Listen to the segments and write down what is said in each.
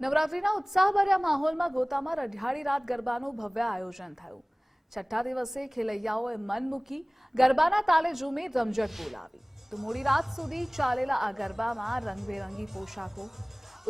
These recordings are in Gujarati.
નવરાત્રીના ઉત્સાહભર્યા માહોલમાં ગોતામાં રઢિયાળી રાત ગરબાનું ભવ્ય આયોજન થયું. છઠ્ઠા દિવસે ખેલૈયાઓએ મન મૂકી ગરબાના તાલે ઝૂમી રમઝટ બોલાવી. તો મોડી રાત સુધી ચાલેલા આ ગરબામાં રંગબેરંગી પોશાકો,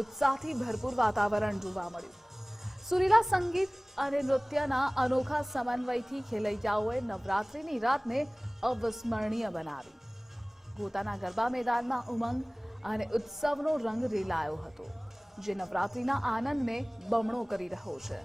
ઉત્સાહથી ભરપૂર વાતાવરણ જોવા મળ્યું. સુરીલા સંગીત અને નૃત્યના અનોખા સમન્વયથી ખેલૈયાઓએ નવરાત્રીની રાતને અવિસ્મરણીય બનાવી. ગોતાના ગરબા મેદાનમાં ઉમંગ અને ઉત્સવનો રંગ રેલાયો હતો. જે નવરાત્રિના આનંદને બમણો કરી રહ્યો છે.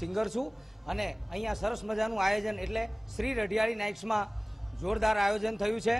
સિંગર છું અને અહીંયા સરસ મજાનું આયોજન એટલે શ્રી રઢિયાળી નાઇટ્સમાં જોરદાર આયોજન થયું છે.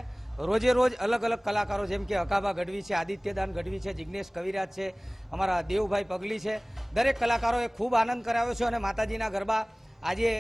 રોજે રોજ અલગ અલગ કલાકારો જેમ કે અકાબા ગઢવી છે, આદિત્યદાન ગઢવી છે જિજ્ઞેશ કવિરાજ છે, અમારા દેવભાઈ પગલી છે. દરેક કલાકારોએ ખૂબ આનંદ કરાવ્યો છે અને માતાજીના ગરબા આજે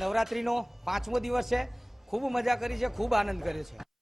નવરાત્રિનો પાંચમો દિવસ છે. ખૂબ મજા કરી છે ખૂબ આનંદ કર્યો છે.